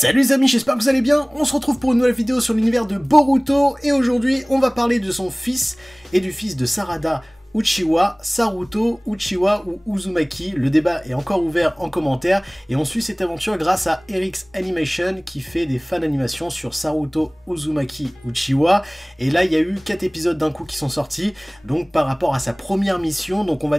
Salut les amis, j'espère que vous allez bien. On se retrouve pour une nouvelle vidéo sur l'univers de Boruto et aujourd'hui on va parler de son fils et du fils de Sarada Uchiwa, Saruto, Uchiwa ou Uzumaki. Le débat est encore ouvert en commentaire et on suit cette aventure grâce à Eric's Animation qui fait des fan animations sur Saruto, Uzumaki, Uchiwa. Et là il y a eu 4 épisodes d'un coup qui sont sortis donc par rapport à sa première mission. Donc on va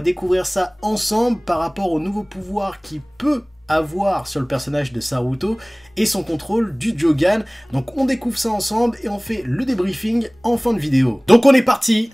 découvrir ça ensemble par rapport au nouveau pouvoir qui peut avoir sur le personnage de Saruto et son contrôle du Jogan. Donc on découvre ça ensemble et on fait le débriefing en fin de vidéo. Donc on est parti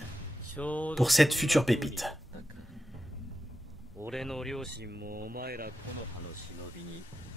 pour cette future pépite.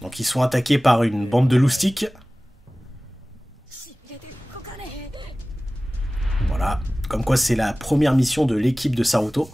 Donc ils sont attaqués par une bande de loustiques. Voilà, comme quoi c'est la première mission de l'équipe de Saruto.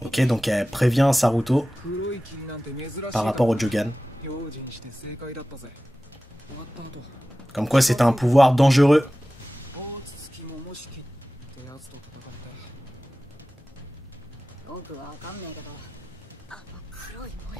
Ok, donc elle prévient Saruto par rapport au Jogan. Comme quoi c'est un pouvoir dangereux.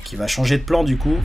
Qui va changer de plan du coup.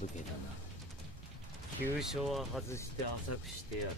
仏だな急所は外して浅くしてやる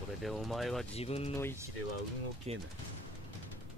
これでお前は自分の位置では動けない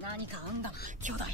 何かあんだな兄弟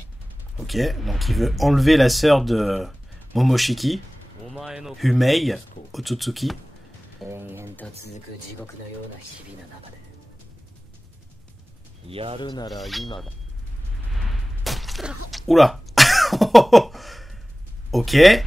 Ok, donc il veut enlever la sœur de Momoshiki, Humei Otsutsuki. やるなら今だ。Oula Ok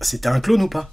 C'était un clone ou pas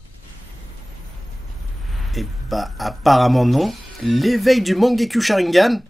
Et bah apparemment non. L'éveil du Mangekyou Sharingan.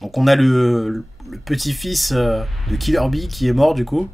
Donc on a le, le petit-fils euh, de Killer Bee qui est mort du coup.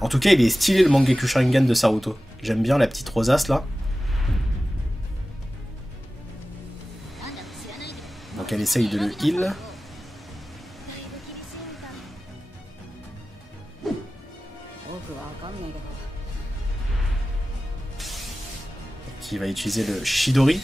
En tout cas, il est stylé le Mangekyou Sharingan de Saruto. J'aime bien la petite rosace là. Donc elle essaye de le heal. Qui va utiliser le Shidori.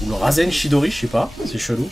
Ou le Rasen Shidori, je sais pas, c'est chelou.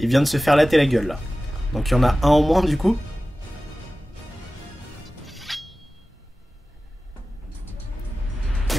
il vient de se faire latter la gueule là. Donc il y en a un en moins du coup.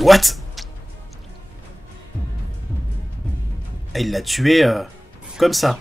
what? Ah, Il l'a tué euh, comme ça.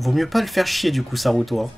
Vaut mieux pas le faire chier du coup, Saruto.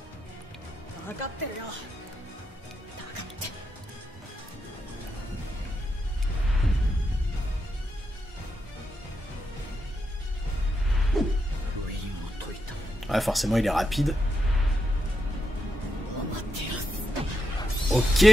Ouais, forcément, il est rapide. Ok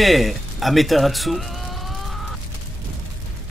Amaterasu.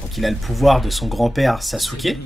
Donc il a le pouvoir de son grand-père Sasuke.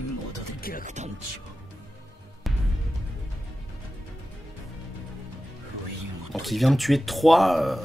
Il vient de tuer trois euh,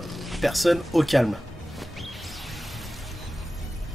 personnes au calme.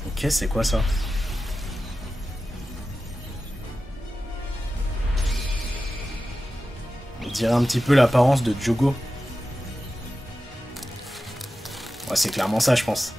Ok, c'est quoi ça? On dirait un petit peu l'apparence de Jogo. Ouais, c'est clairement ça, je pense.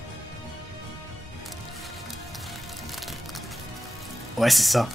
Ouais, c'est ça.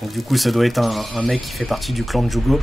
Donc du coup, ça doit être un, un mec qui fait partie du clan de Jugo.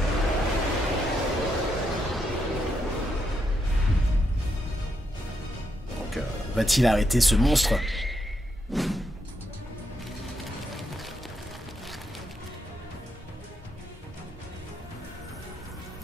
Va-t-il arrêter ce monstre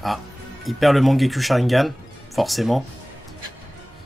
Ah, il perd le Mangekyou Sharingan, forcément.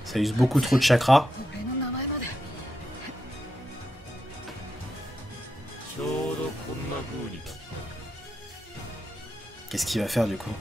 Ça use beaucoup trop de chakra. Qu'est-ce qu'il va faire du coup?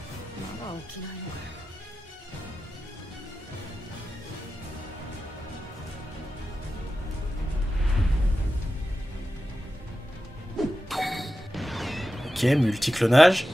Ok, multiclonage.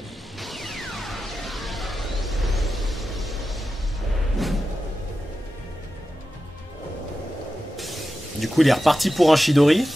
Du coup, il est reparti pour un Shidori.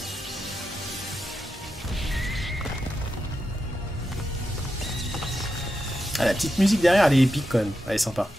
Ah, la petite musique derrière, elle est épique quand même. Elle est sympa.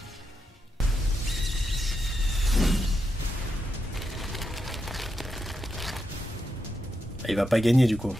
Ah, il va pas gagner du coup.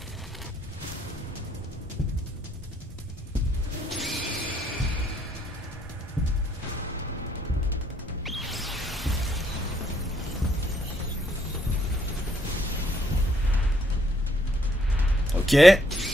Ok,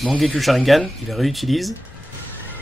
Mangekyou Sharingan, il réutilise.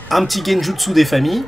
Un petit Genjutsu des familles.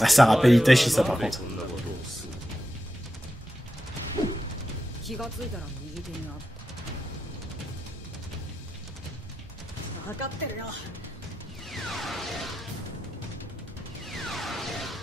Ah, ça rappelle Itachi, ça par contre.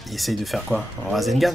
Il essaye de faire quoi En Rasengan?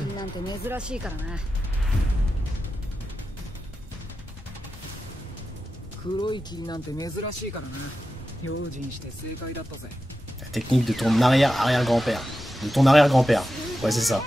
La technique de ton arrière-arrière-grand-père. De ton arrière-grand-père. Ouais, c'est ça.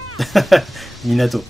Minato.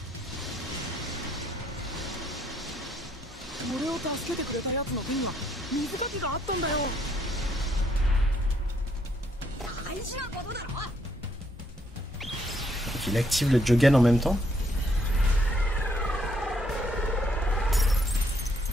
Donc il active le Jogan en même temps.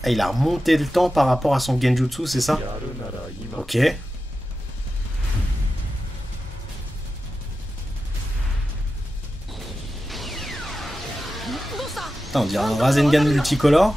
Ah, il a remonté le temps par rapport à son Genjutsu, c'est ça Ok. Attends, on dirait un Rasengan multicolore.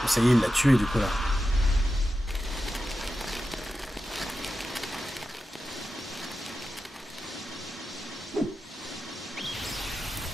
Bon, ça y est, il l'a tué du coup là.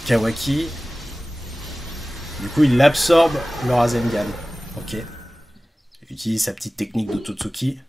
Kawaki. Du coup, il absorbe le Rasengan. Ok. Il utilise sa petite technique d'Ototsuki.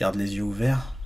Garde les yeux ouverts.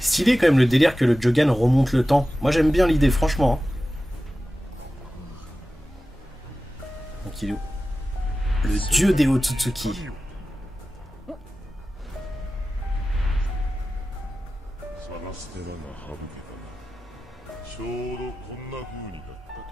Stylé quand même le délire que le Jogan remonte le temps. Moi j'aime bien l'idée franchement. hein. Le dieu des Otsutsuki.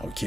Ok.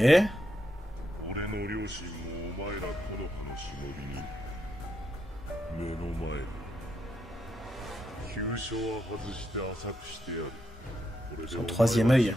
Son troisième œil.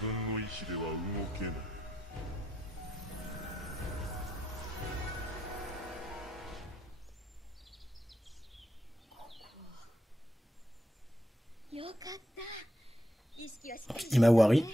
Himawari,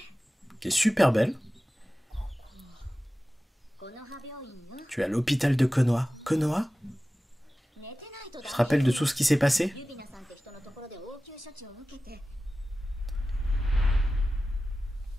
qui est super belle. Tu es à l'hôpital de Konoha. Konoha? Tu te rappelles de tout ce qui s'est passé?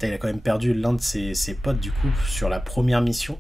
Il a quand même perdu l'un de ses, ses, potes du coup sur la première mission.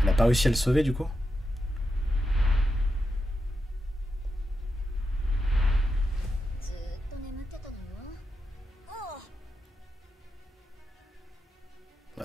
Il n'a pas réussi à le sauver du coup?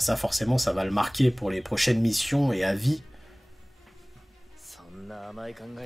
ça forcément ça va le marquer pour les prochaines missions et à vie.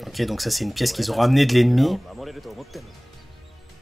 Ok, donc ça c'est une pièce qu'ils ont ramenée de l'ennemi.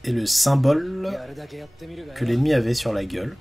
Et le symbole que l'ennemi avait sur la gueule.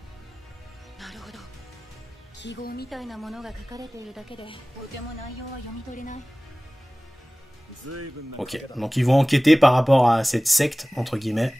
Ok, donc ils vont enquêter par rapport à cette secte, entre guillemets.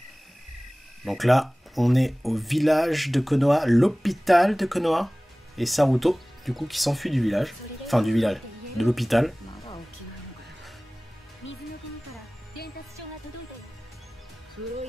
Donc là, on est au village de Konoha, l'hôpital de Konoha et Saruto, du coup, qui s'enfuit du village, enfin du village, de l'hôpital.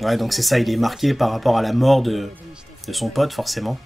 Ouais, donc c'est ça, il est marqué par rapport à la mort de, de son pote, forcément.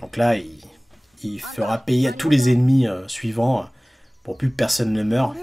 Donc là, il, il, fera payer à tous les ennemis euh, suivants euh, pour plus que personne ne meure.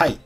Hi.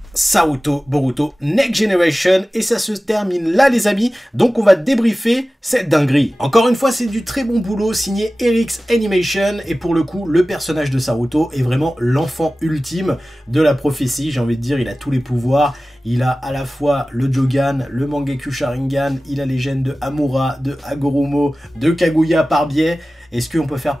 Saruto Boruto Next Generation. Et ça se termine là les amis. Donc on va débriefer cette dinguerie. Encore une fois c'est du très bon boulot signé Eric's Animation. Et pour le coup le personnage de Saruto est vraiment l'enfant ultime de la prophétie j'ai envie de dire. Il a tous les pouvoirs. Il a à la fois le Jogan, le Mangekyou Sharingan, il a les gènes de Amura, de Agoromo, de Kaguya par biais. Est-ce qu'on peut faire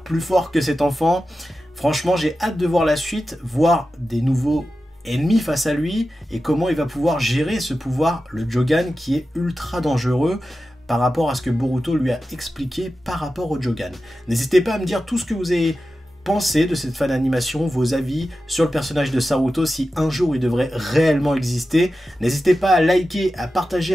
plus fort que cet enfant? Franchement, j'ai hâte de voir la suite, voir des nouveaux ennemi face à lui et comment il va pouvoir gérer ce pouvoir, le Jogan, qui est ultra dangereux par rapport à ce que Boruto lui a expliqué par rapport au Jogan. N'hésitez pas à me dire tout ce que vous avez pensé de cette fan animation, vos avis sur le personnage de Saruto, si un jour il devrait réellement exister. N'hésitez pas à liker, à partager,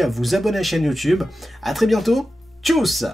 à vous abonner à la chaîne YouTube. A très bientôt, tchuss